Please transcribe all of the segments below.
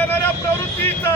छत्रपतीचा करणाऱ्या प्रवृत्तीचा.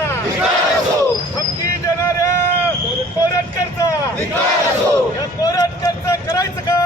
धमकी देणाऱ्या कोरटकरचा या कोरटकरचं करायचं का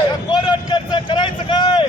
या कोरटकरचं करायचं काय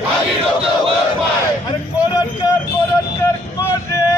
अरे कोरटकर कोरटकर कोण रे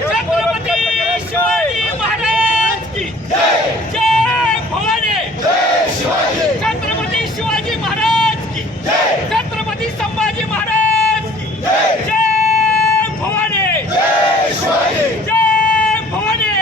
या कोरटकरचं करायचं काय? महाराज की जय भवानी छत्रपती शिवाजी महाराज की छत्रपती संभाजी महाराज की जय भवानी जय भवानी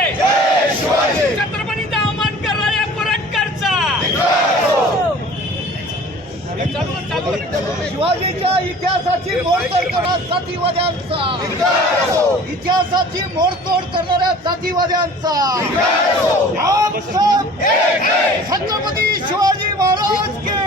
छत्रपतीचा अवमान करणाऱ्या कोरटकरचा शिवाजीच्या इतिहासाची मोडतोड करणाऱ्या जातीवाद्यांचा. इतिहासाची मोडतोड करणाऱ्या जातीवाद्यांचा हम सब छत्रपती शिवाजी महाराज के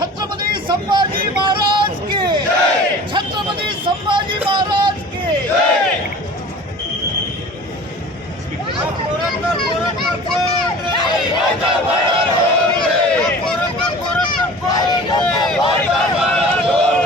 छत्रपती संभाजी महाराज के छत्रपती संभाजी महाराज के कोरटकर, कोरटकर, कोण रे? कोरटकर, कोरटकर, कोण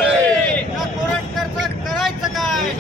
रे? या कोरटकरचं करायचं काय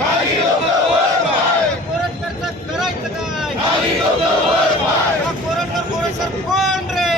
कोरटकरचं करायचं काय या तर कोण रे?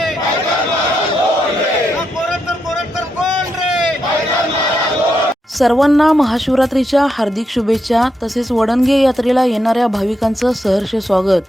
सर्वांना महाशिवरात्रीच्या हार्दिक शुभेच्छा. तसेच वडणगे यात्रेला येणाऱ्या भाविकांचं सहर्ष स्वागत.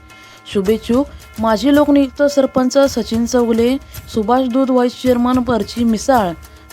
शुभेच्छुक माजी लोकनियुक्त सरपंच सचिन चौगले सुभाष दूध व्हाईस चेअरमन परची मिसाळ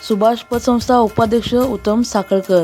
सुभाष पतसंस्था उपाध्यक्ष उत्तम साखळकर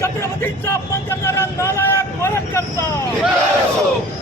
छत्रपतींचा अपमान करणारा नालायक कोरटकरचा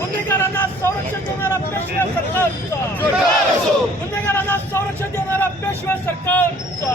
गुन्हेगारांना संरक्षण देणारा पेशवे सरकारचा गुन्हेगारांना संरक्षण देणारा पेशवे सरकारचा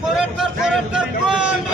कोरटकर कोरटकर कोण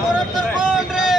कोरटकर कोण रे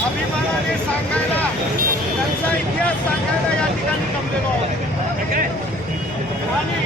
अभिमानाने सांगायला त्यांचा इतिहास सांगायला या ठिकाणी जमलेलो आहोत आणि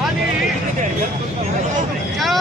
आणि त्या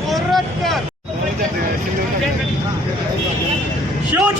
कोरटकर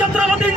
ಛತ್ರಪತಿ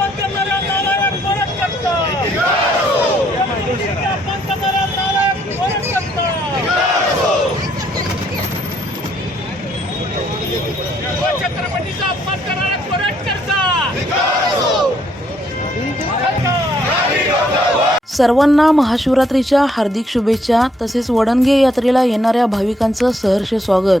सर्वांना महाशिवरात्रीच्या हार्दिक शुभेच्छा. तसेच वडणगे यात्रेला येणाऱ्या भाविकांचं सहर्ष स्वागत.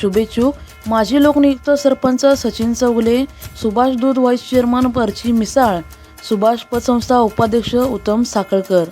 शुभेच्छुक माजी लोकनियुक्त सरपंच सचिन चौगुले सुभाष दूध व्हाईस चेअरमन परची मिसाळ सुभाष पतसंस्था उपाध्यक्ष उत्तम साखळकर.